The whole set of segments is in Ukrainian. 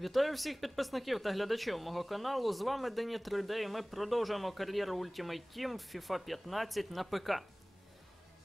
Вітаю всіх підписників та глядачів мого каналу. З вами Дені 3D і ми продовжуємо кар'єру Ultimate Team FIFA 15 на ПК.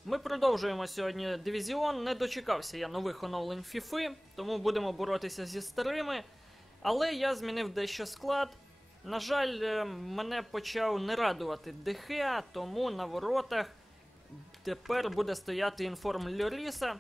Ми продовжуємо сьогодні дивізіон. Не дочекався я нових оновлень FIFA, тому будемо боротися зі старими. Але я змінив дещо склад. На жаль, е, мене почав не радувати ДХ, тому на воротах тепер буде стояти інформ Льоріса.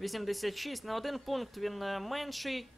86 на один пункт він е, менший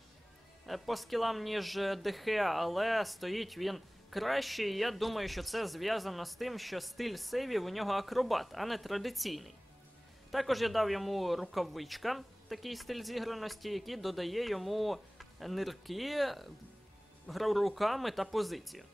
по скілам, ніж е, ДХ, але стоїть він краще. І я думаю, що це зв'язано з тим, що стиль сейвів у нього акробат, а не традиційний. Також я дав йому рукавичка, такий стиль зіграності, який додає йому нирки, грав руками та позицію.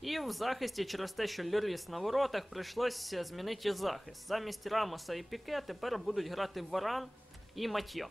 І в захисті через те, що Льоріс на воротах, прийшлося змінити захист. Замість Рамоса і Піке тепер будуть грати Варан і Матьо.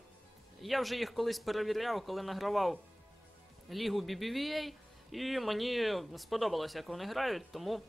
Я вже їх колись перевіряв, коли награвав Лігу BBVA, і мені сподобалось, як вони грають, тому,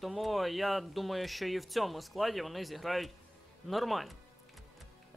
тому я думаю, що і в цьому складі вони зіграють нормально.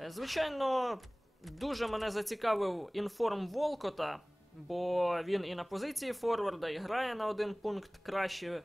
Е, Звичайно, дуже мене зацікавив інформ Волкота, бо він і на позиції форварда, і грає на один пункт краще.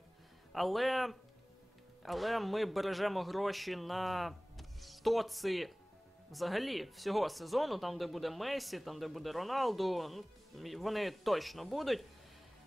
Але, але ми бережемо гроші на тоци взагалі всього сезону, там, де буде Месі, там, де буде Роналду, ну, вони точно будуть.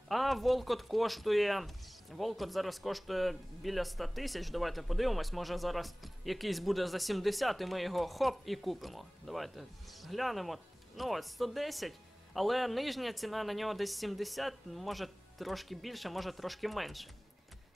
А Волкот коштує. Волкот зараз коштує біля 100 тисяч. Давайте подивимось, може зараз якийсь буде за 70, і ми його хоп і купимо. Давайте глянемо. Ну от, 110, але нижня ціна на нього десь 70, може трошки більше, може трошки менше.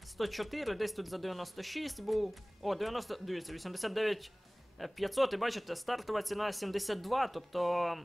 104, десь тут за 96 був. О, 90, дивіться, 89 е, 500, і бачите, стартова ціна 72, тобто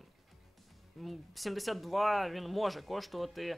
72 він може коштувати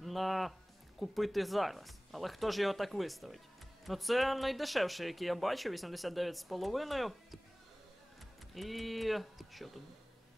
на купити зараз. Але хто ж його так виставить? Ну це найдешевше, який я бачив, 89,5. І. що тут?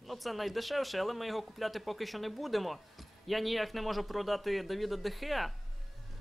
Ну, це найдешевше, але ми його купляти поки що не будемо. Я ніяк не можу продати Давіда Дехеа.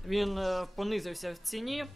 Він е, понизився в ціні.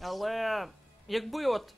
Але якби от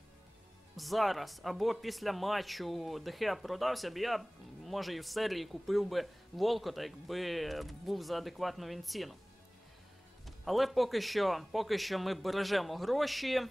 зараз або після матчу Дехеа продався б, я може і в серії купив би Волкота, якби був за адекватну він ціну. Але поки що, поки що ми бережемо гроші, е,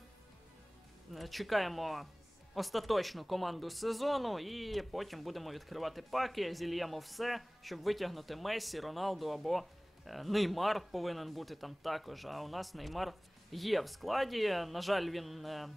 чекаємо остаточну команду сезону, і потім будемо відкривати паки, зільємо все, щоб витягнути Месі, Роналду або е, Неймар повинен бути там також. А у нас Неймар є в складі. На жаль, він е,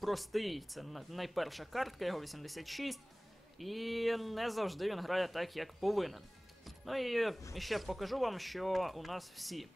простий, це найперша картка, його 86. І не завжди він грає так, як повинен. Ну і ще покажу вам, що у нас всі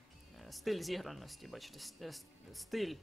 е, стиль зіграності, бачите, е, стиль.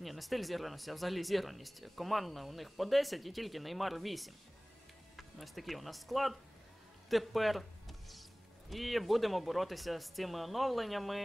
Ні, не стиль зіграності, а взагалі зіграність. Командна у них по 10 і тільки Неймар 8. Ось такий у нас склад тепер. І будемо боротися з цими оновленнями,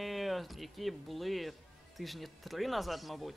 які були тижні три назад, мабуть.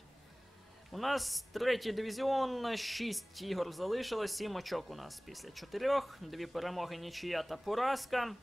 У нас третій дивізіон, 6 ігор залишилось, 7 очок у нас після 4, дві перемоги, нічия та поразка.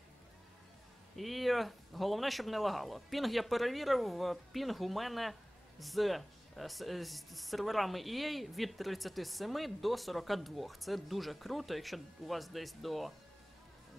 І головне, щоб не лагало. Пінг я перевірив, пінг у мене з, е, з, з серверами EA від 37 до 42. Це дуже круто, якщо у вас десь до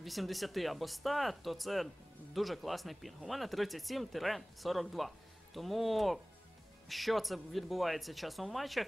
80 або 100, то це дуже класний пінг. У мене 37-42. Тому що це відбувається часом в матчах,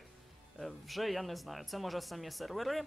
е, вже я не знаю. Це може самі сервери,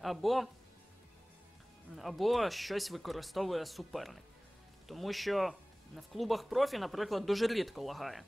або, або щось використовує суперник. Тому що в клубах профі, наприклад, дуже рідко лагає.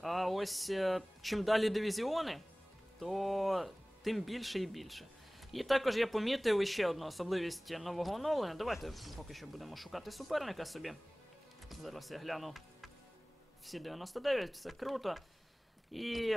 А ось е, чим далі дивізіони, то тим більше і більше. І також я помітив ще одну особливість нового оновлення. Давайте поки що будемо шукати суперника собі. Зараз я гляну всі 99, все круто. І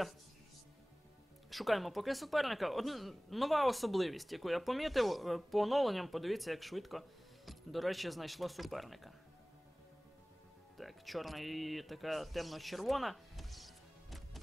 шукаємо поки суперника. Одна нова особливість, яку я помітив е, по оновленням, подивіться, як швидко, до речі, знайшло суперника. Так, чорна і така темно-червона.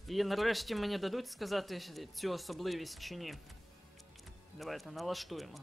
І нарешті мені дадуть сказати цю особливість чи ні. Давайте налаштуємо.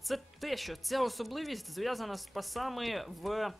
Це те, що ця особливість зв'язана з пасами в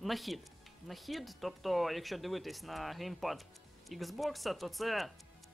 на хід. На хід, тобто, якщо дивитись на геймпад Xbox, то це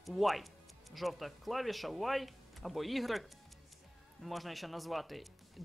Y. Жовта клавіша Y або Y. Можна ще назвати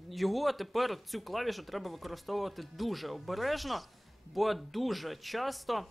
його тепер цю клавішу треба використовувати дуже обережно, бо дуже часто,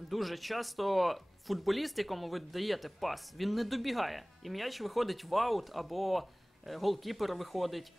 дуже часто футболіст, якому ви даєте пас, він не добігає. І м'яч виходить в аут, або е, голкіпер виходить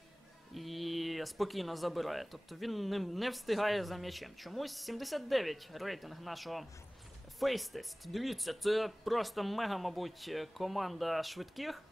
і спокійно забирає. Тобто він не, не встигає за м'ячем. Чомусь 79 рейтинг нашого Фейстест. Дивіться, це просто мега, мабуть, е, команда швидких.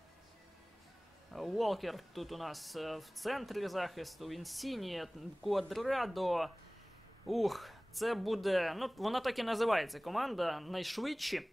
Уолкер тут у нас е, в центрі захисту, Інсіні, Квадрадо. Ух, це буде. Ну, вона так і називається команда найшвидші.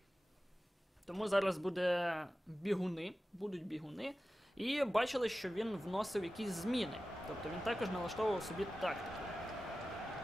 Тому зараз буде бігуни, будуть бігуни. І бачили, що він вносив якісь зміни. Тобто він також налаштовував собі тактику.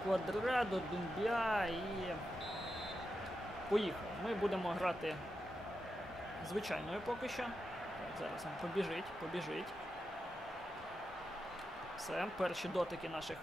Квадрадо, Думбя і. Поїхали. Ми будемо грати звичайною поки що. Так, зараз він побіжить, побіжить. Все, перші дотики наших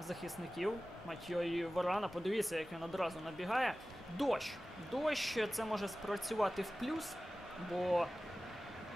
захисників. Матьо і Варана. Подивіться, як він одразу набігає. Дощ. Дощ це може спрацювати в плюс, бо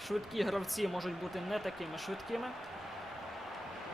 швидкі гравці можуть бути не такими швидкими.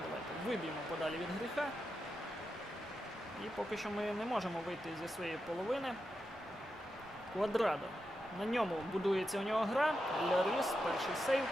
Давайте виб'ємо подалі від гріха. І поки що ми не можемо вийти зі своєї половини. Квадрадо. На ньому будується у нього гра. Льоріс, перший сейв.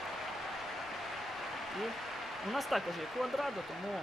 І у нас також є квадрадо, тому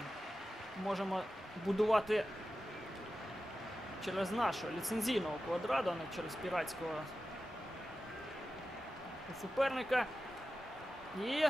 можемо будувати через нашого ліцензійного квадрадо, а не через піратського суперника. І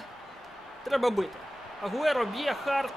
треба бити. Агуеро б'є хард.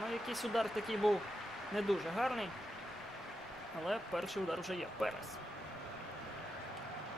Ну, якийсь удар такий був не дуже гарний. Але перший удар вже є. Перес.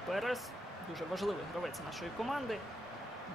Перес дуже важливий гравець нашої команди,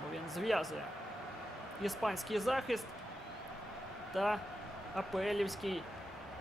бо він зв'язує іспанський захист та АПЛівський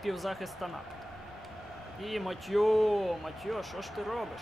півзахист та напад. І Матьо, Матьо, що ж ти робиш?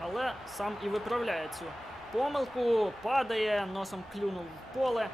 Але сам і виправляє цю помилку, падає, носом клюнув в поле.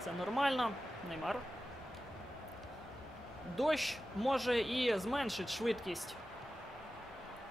Це нормально. Неймар. Дощ може і зменшить швидкість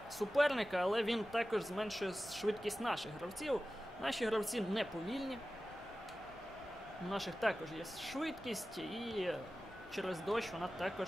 суперника, але він також зменшує швидкість наших гравців. Наші гравці не повільні. У наших також є швидкість, і через дощ вона також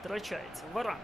втрачається. Варан.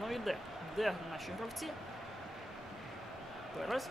Ну і де? Де наші гравці? Перес.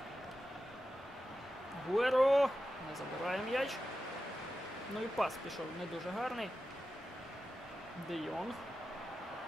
Гуеро. Не забирає м'яч. Ну і пас пішов не дуже гарний. Де Йонг.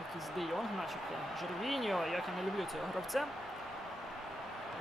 Якийсь Де Йонг, начебто. Жервіньо, як я не люблю цього гравця.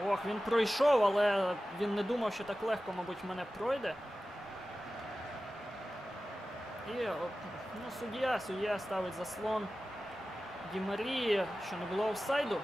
Ох, він пройшов, але він не думав, що так легко, мабуть, мене пройде. І ну, суддя, суддя ставить заслон Ді Марії, що не було офсайду.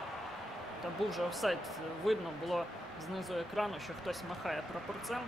Та був же офсайд, видно було знизу екрану, що хтось махає прапорцем.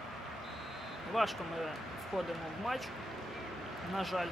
Важко ми входимо в матч, на жаль.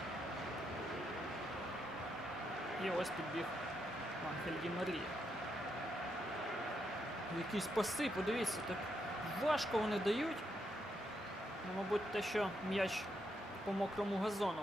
І ось підбіг Анхель Ді Марія. Якісь паси, подивіться, так важко вони дають. Ну, мабуть, те, що м'яч по мокрому газону.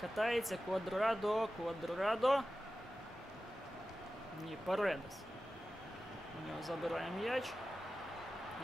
Катається Квадрадо, Квадрадо. Ні, Паредес. У нього забирає м'яч.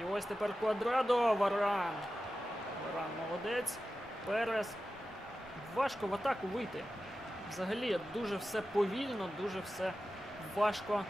І ось тепер Квадрадо, Варан. Варан молодець. Перес. Важко в атаку вийти. Взагалі дуже все повільно, дуже все важко.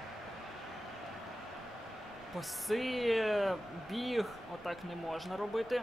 Паси, біг, отак не можна робити.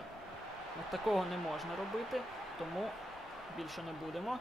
От такого не можна робити, тому більше не будемо.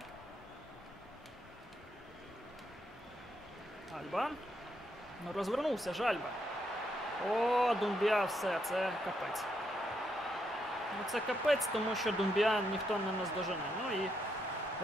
Альба. Ну, розвернувся ж Альба. О, Думбія, все, це капець. Ну, це капець, тому що Думбія ніхто не наздожене. Ну і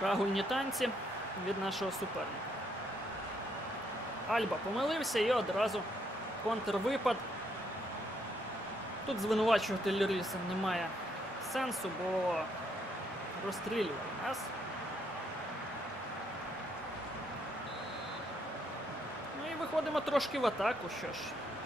рагульні танці від нашого суперника. Альба помилився і одразу контрвипад. Тут звинувачувати Льоріса немає сенсу, бо розстрілювали нас. Ну і виходимо трошки в атаку. Що ж,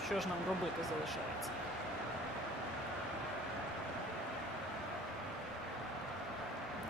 що ж нам робити залишається?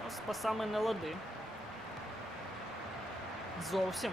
Ну, з пасами не лади. Зовсім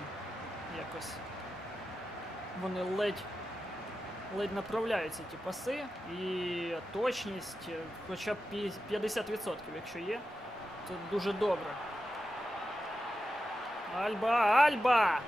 якось. Вони ледь ледь направляються ті паси, і точність е, хоча б 50%, якщо є, це дуже добре. Альба, Альба!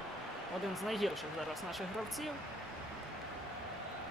Один з найгірших зараз наших гравців.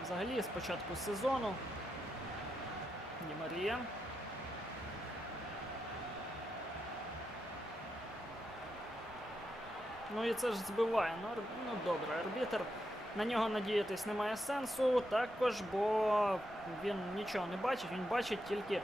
Взагалі, з початку сезону. Ді Марія. Ну і це ж збиває. Ну, ну добре, арбітер. На нього надіятись немає сенсу, також, бо він нічого не бачить, він бачить тільки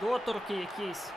доторки якісь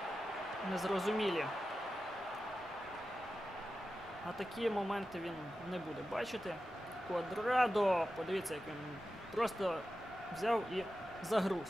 незрозумілі. А такі моменти він не буде бачити. Квадрадо, подивіться, як він просто взяв і загруз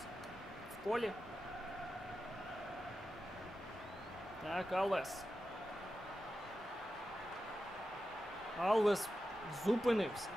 в полі. Так, Алвес. Алвес зупинився.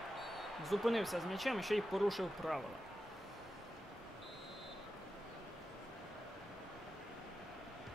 Зупинився з м'ячем ще й порушив правила.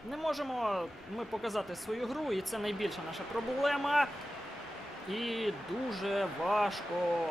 Не можемо ми показати свою гру, і це найбільша наша проблема. І дуже важко,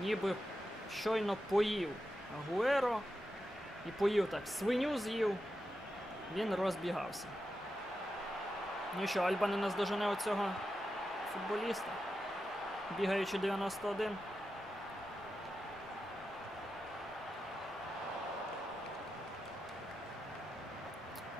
ніби щойно поїв Агуеро. І поїв так, свиню з'їв. Він розбігався. Ну що, Альба не наздожене оцього футболіста, бігаючи 91.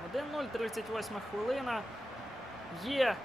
Один 0 38 хвилина. Є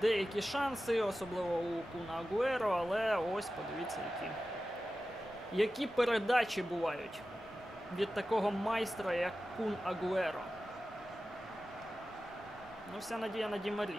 деякі шанси, особливо у Куна Агуеро, але ось подивіться, які. Які передачі бувають від такого майстра, як Кун Агуеро. Ну, вся надія на Дімарі.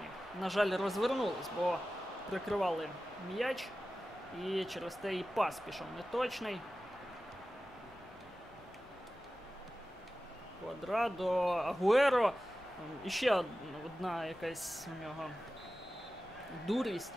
Ні. На жаль, розвернулись, бо прикривали м'яч. І через те і пас пішов неточний. Квадрадо, Агуеро. М, І ще одна якась у нього дурість.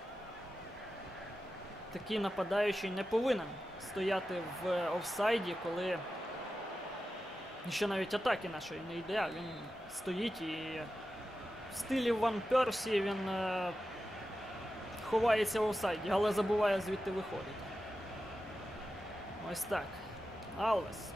Такий нападаючий не повинен стояти в офсайді, коли ще навіть атаки нашої не йде, а він стоїть і в стилі Ван Персі він е, ховається в офсайді, але забуває звідти виходити. Ось так. Алвес.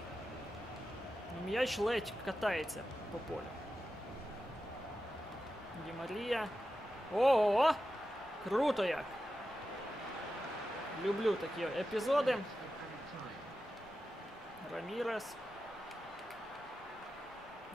Ну, М'яч ледь катається по полю. Ді Марія. Ого! Круто як! Люблю такі епізоди. Рамірес.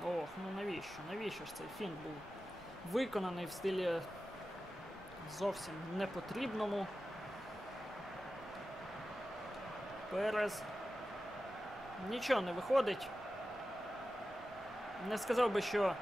Ох, ну навіщо? Навіщо ж цей фінт був виконаний в стилі зовсім непотрібному. Перес. Нічого не виходить. Не сказав би, що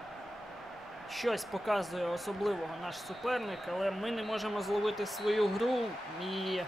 щось показує особливого наш суперник, але ми не можемо зловити свою гру і.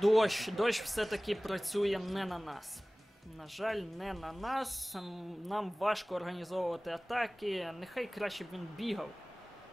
Дощ, дощ все-таки працює не на нас. На жаль, не на нас. Нам важко організовувати атаки. Нехай краще б він бігав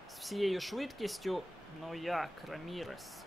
з всією швидкістю. Ну як, Рамірес.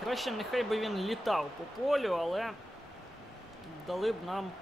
Краще нехай би він літав по полю, але дали б нам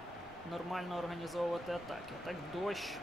нормально організовувати атаки. Так дощ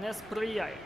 не сприяє.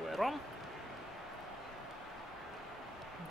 Гуеро.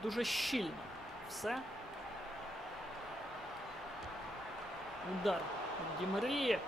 Дуже щільно все. Удар від Ді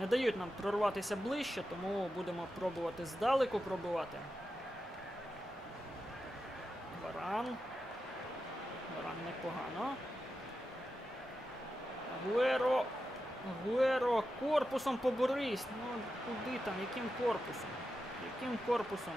Не дають нам прорватися ближче, тому будемо пробувати здалеку пробувати. Варан. Варан непогано. Гуеро. Гуеро. Корпусом поборись. Ну куди там? Яким корпусом? Яким корпусом?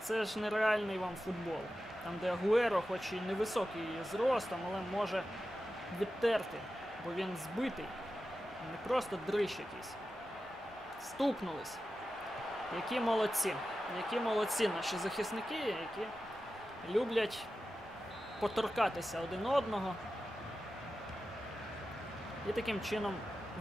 Це ж нереальний вам футбол. Там, де Агуеро, хоч і невисокий зростом, але може відтерти, бо він збитий. Не просто дрищ якийсь. Стукнулись. Які молодці. Які молодці наші захисники, які люблять поторкатися один одного. І таким чином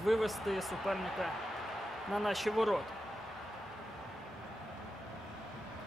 вивести суперника на наші ворота.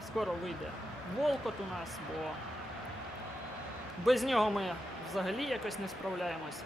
Скоро вийде Волкот у нас, бо без нього ми взагалі якось не справляємось.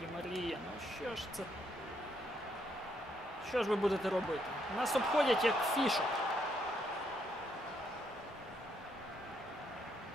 Ді Марія, ну що ж це? Що ж ви будете робити? Нас обходять як фішок.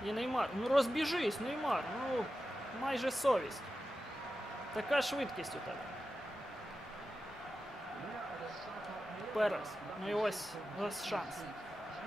І Неймар. Ну розбіжись, Неймар. Ну, майже совість. Така швидкість у тебе. Перес. Ну і ось, ось шанс.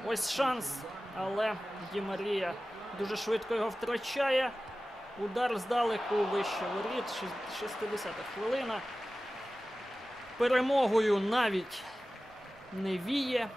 Ось шанс, але Ді Марія дуже швидко його втрачає. Удар здалеку вище воріт. 60-та хвилина. Перемогою навіть не віє.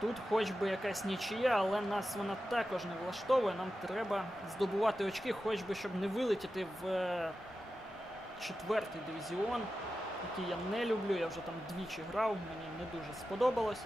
Тут хоч би якась нічия, але нас вона також не влаштовує. Нам треба здобувати очки, хоч би щоб не вилетіти в е, четвертий дивізіон, який я не люблю. Я вже там двічі грав, мені не дуже сподобалось.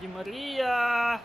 Ді Марія.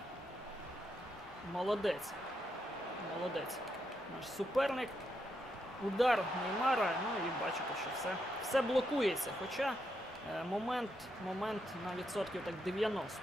Молодець. Молодець. Наш суперник. Удар Неймара, ну і бачите, що все, все блокується. Хоча е, момент, момент на відсотків так 90.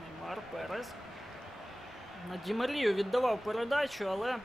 Неймар Перес. На Дімарію віддавав передачу, але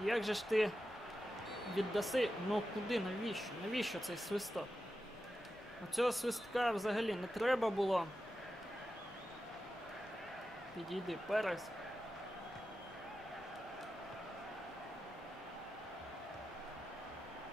як же ж ти віддаси? Ну куди? Навіщо? Навіщо цей свисток? Оцього свистка взагалі не треба було. Підійди Перес.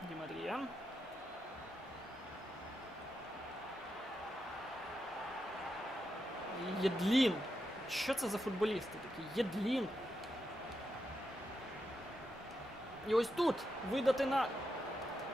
Ді Марія. Єдлін. Що це за футболісти такі? Єдлін. І ось тут видати на.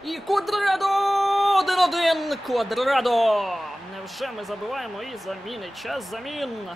І Квадрадо! 1-1! Квадрадо! Невже ми забиваємо і заміни? Час замін.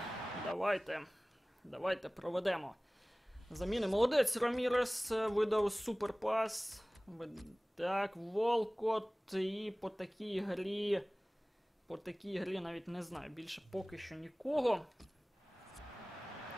Давайте. Давайте проведемо. Заміни. Молодець Рамірес е, видав суперпас. Так, Волкот і по такій грі. По такій грі навіть не знаю. Більше поки що нікого.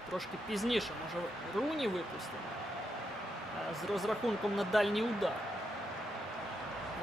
Трошки пізніше, може, Руні випустимо. З розрахунком на дальній удар.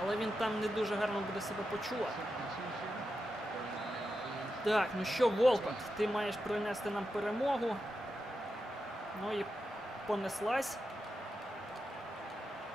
Але він там не дуже гарно буде себе почувати. Так, ну що, Волкот, ти маєш принести нам перемогу. Ну і понеслась.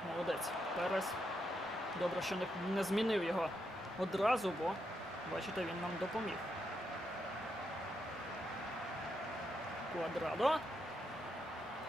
Молодець. Перес. Добре, що не, не змінив його одразу, бо, бачите, він нам допоміг. Квадрадо.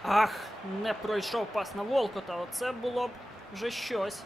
Ах, не пройшов пас на Волкота. Оце було б вже щось.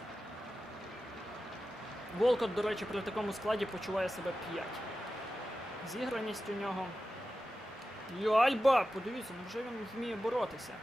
Волкот, до речі, при такому складі почуває себе 5. Зіграність у нього. Йо, Альба! Подивіться, ну вже він вміє боротися.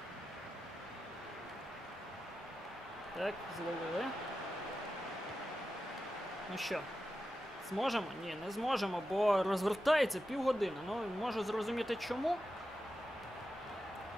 Так, зловили. Ну що, зможемо? Ні, не зможемо, бо розвертається півгодини. Ну, можу зрозуміти чому.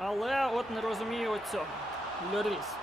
Але от не розумію оцього. Льоріс.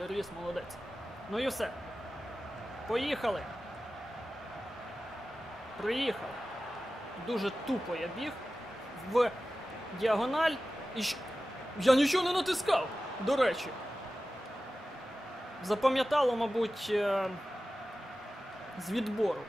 Льоріс молодець. Ну і все. Поїхали. Приїхали. Дуже тупо я біг в діагональ і. Я нічого не натискав, до речі. Запам'ятало, мабуть, е, з відбору.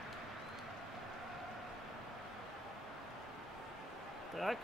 Так.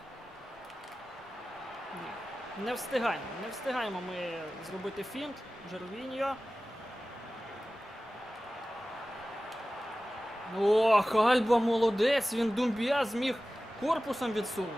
Не встигаємо. Не встигаємо ми зробити фінт. Жервіньо. Ох, Альба молодець, він Думбія зміг корпусом відсунути.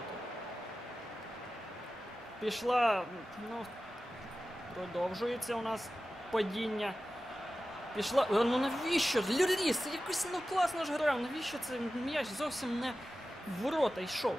Пішла, ну, продовжується у нас падіння. Пішла. Е, Ну навіщо? Люріс, якось ну класно ж грав. Навіщо це м'яч зовсім не в ворота йшов?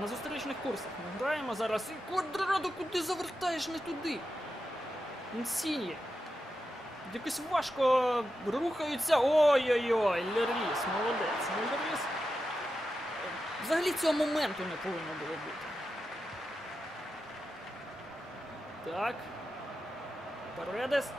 На зустрічних курсах ми граємо зараз. І квадраду куди завертаєш не туди. Інсіньє. Якось важко рухаються. Ой-ой-ой, Леріс, молодець. Ну. Взагалі цього моменту не повинно було бути. Так. Передес.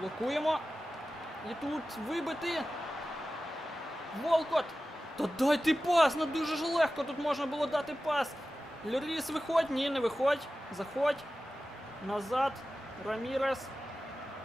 Блокуємо. І тут вибити. Волкот! Та дайте пас! Ну дуже ж легко тут можна було дати пас. Леріс, виходь, ні, не виходь. Заходь. Назад. Рамірес.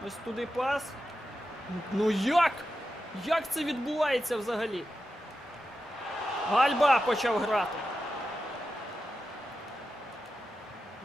Ось туди пас. Ну як? Як це відбувається взагалі? Гальба почав грати.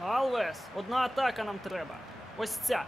Алвес, одна атака нам треба. Ось ця.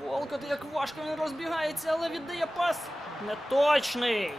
Волкот, як важко він розбігається, але віддає пас. Неточний.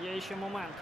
Є ще момент.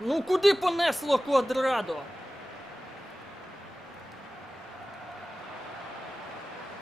Ну куди понесло квадрадо?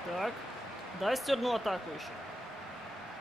Так. Дасть одну атаку ще.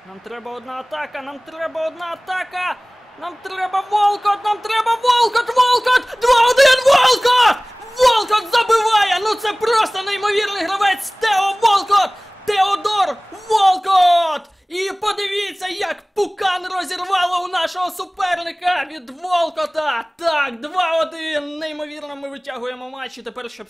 Нам треба одна атака, нам треба одна атака! Нам треба Волкот! Нам треба Волкот! Волкот! 2-1 Волкот! Волкот забиває! Ну це просто неймовірний гравець! Тео Волкот! Теодор Волкот! І подивіться, як пукан розірвало у нашого суперника від Волкота! Так, 2-1! Неймовірно, ми витягуємо матч. І тепер, щоб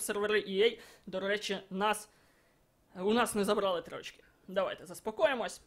сервери EA, до речі, нас. У нас не забрали три очки. Давайте заспокоїмось.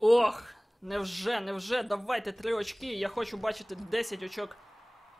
Ох, невже, невже, давайте три очки. Я хочу бачити 10 очок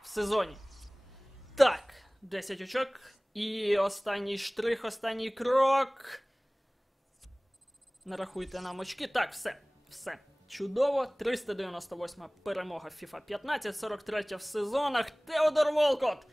в сезоні. Так, 10 очок. І останній штрих, останній крок. Нарахуйте нам очки. Так, все, все. Чудово. 398 перемога FIFA 15, 43 в сезонах. Теодор Волкот.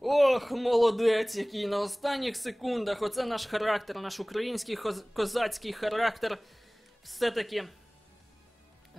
Ох, молодець, який на останніх секундах. Оце наш характер, наш український козацький характер. Все-таки.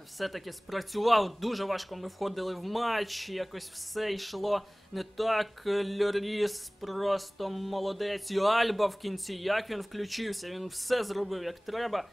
Все-таки спрацював. Дуже важко ми входили в матч. Якось все йшло не так. Льоріс просто молодець. І Альба в кінці, як він включився, він все зробив як треба.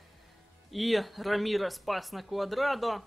І Рамірес пас на квадрадо.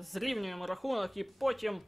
Зрівнюємо рахунок, і потім.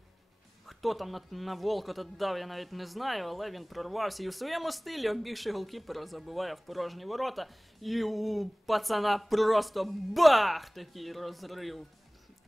Хто там на, на Волкота дав, я навіть не знаю, але він прорвався і в своєму стилі, оббігши голкіпера, забиває в порожні ворота. І у пацана просто бах! Такий розрив.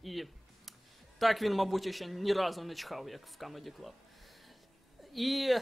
І так він, мабуть, ще ні разу не чхав, як в Comedy Club. І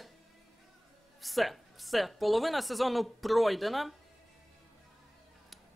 все, все. Половина сезону пройдена.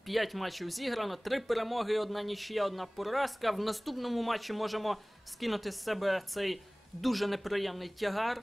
П'ять матчів зіграно, три перемоги, одна нічия, одна поразка. В наступному матчі можемо скинути з себе цей дуже неприємний тягар.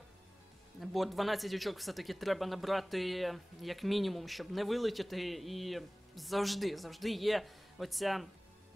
Бо 12 очок все-таки треба набрати як мінімум, щоб не вилетіти. І завжди, завжди є оця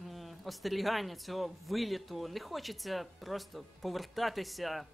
м, остерігання цього виліту. Не хочеться просто повертатися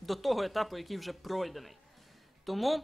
до того етапу, який вже пройдений. Тому.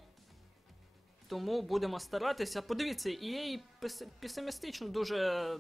Тому будемо старатися. Подивіться, EA пес- песимістично дуже.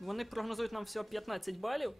Вони прогнозують нам всього 15 балів.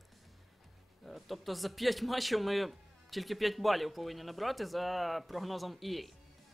Е, Тобто за 5 матчів ми тільки 5 балів повинні набрати за прогнозом EA.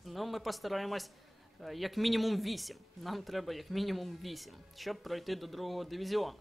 Ну, ми постараємось е, як мінімум 8. Нам треба як мінімум 8, щоб пройти до другого дивізіону.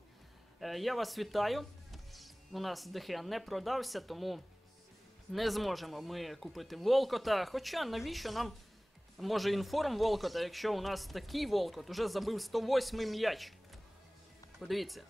Е, Я вас вітаю. У нас ДХ не продався, тому не зможемо ми купити Волкота. Хоча навіщо нам може інформ Волкота, якщо у нас такий Волкот уже забив 108 м'яч. Подивіться.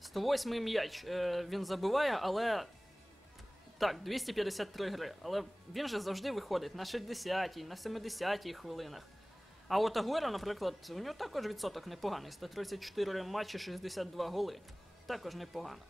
108 м'яч е, він забиває, але. Так, 253 гри. Але він же завжди виходить на 60-й, на 70-й хвилинах. А от Агуеро, наприклад, у нього також відсоток непоганий. 134 матчі, 62 голи. Також непогано.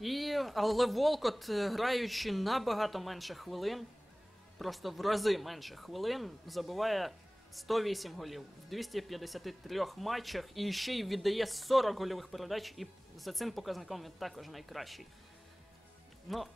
І, але Волкот, е, граючи набагато менше хвилин, просто в рази менше хвилин, забиває 108 голів в 253 матчах і ще й віддає 40 гольових передач, і за цим показником він також найкращий. Ну,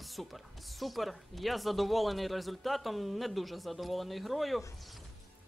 супер, супер. Я задоволений результатом, не дуже задоволений грою.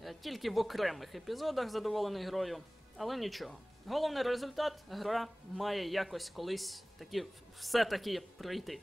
Е, Тільки в окремих епізодах задоволений грою, але нічого. Головний результат гра має якось колись таки все-таки пройти.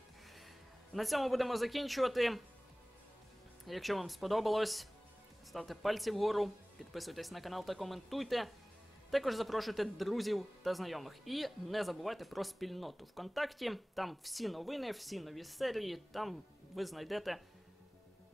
На цьому будемо закінчувати. Якщо вам сподобалось, ставте пальці вгору, підписуйтесь на канал та коментуйте. Також запрошуйте друзів та знайомих. І не забувайте про спільноту ВКонтакті. Там всі новини, всі нові серії. Там ви знайдете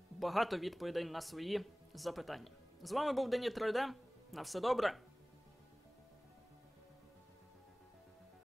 багато відповідей на свої запитання. З вами був Дені 3D. На все добре.